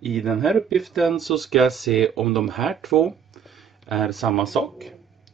I den här uppgiften så ska jag se om de här två är samma sak.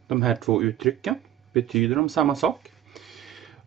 De här två uttrycken, betyder de samma sak?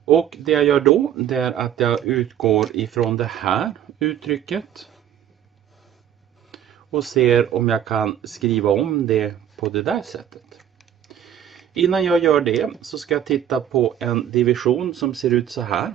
Och det jag gör då, det är att jag utgår ifrån det här uttrycket och ser om jag kan skriva om det på det där sättet. Innan jag gör det så ska jag titta på en division som ser ut så här.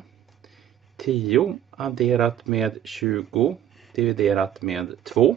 10 adderat med 20 dividerat med 2.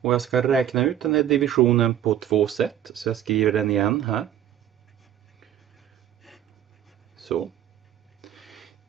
Och jag ska räkna ut den här divisionen på två sätt. Så jag skriver den igen här. Så.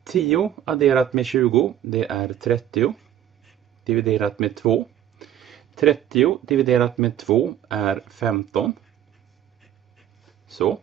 10 adderat med 20 det är 30. Dividerat med 2. 30 dividerat med 2 är 15. Så.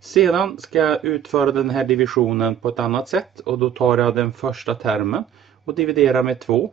Sedan ska jag utföra den här divisionen på ett annat sätt och då tar jag den första termen och dividerar med 2.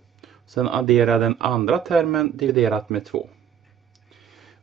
Sen adderar jag den andra termen dividerat med 2.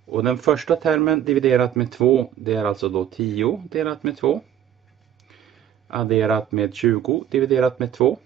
Och den första termen dividerat med 2 det är alltså då 10 delat med 2. Adderat med 20 dividerat med 2.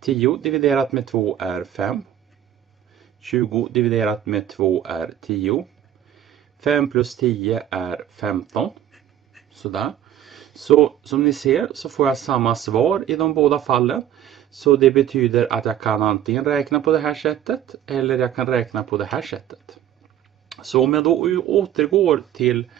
10 dividerat med 2 är 5. 20 dividerat med 2 är 10. 5 plus 10 är 15. Sådär. Så som ni ser så får jag samma svar i de båda fallen. Så det betyder att jag kan antingen räkna på det här sättet eller jag kan räkna på det här sättet. Så om jag då återgår till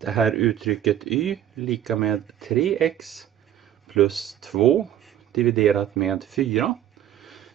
det här uttrycket y lika med 3x plus 2 dividerat med 4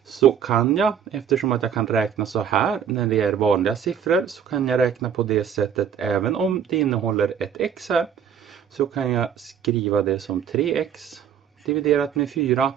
så kan jag, eftersom att jag kan räkna så här när det är vanliga siffror, så kan jag räkna på det sättet även om det innehåller ett x här. Så kan jag skriva det som 3x dividerat med 4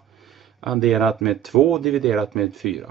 adderat med 2 dividerat med 4.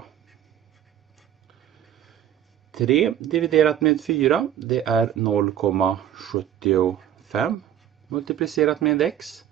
3 dividerat med 4 det är 0,75 multiplicerat med x.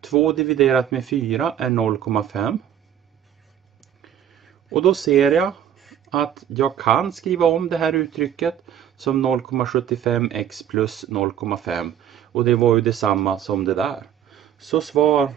2 dividerat med 4 är 0,5. Och då ser jag att jag kan skriva om det här uttrycket som 0,75x plus 0,5 och det var ju detsamma som det där. Så svar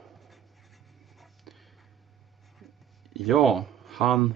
Ja, han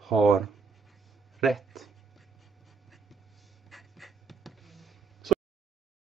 har rätt.